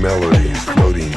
Melodies floating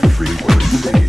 frequency.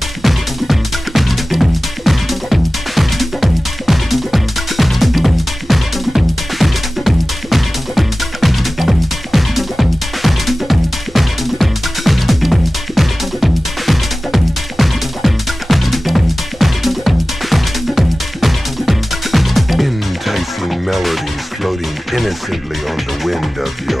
Innocently on the wind of your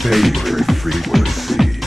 favorite frequency.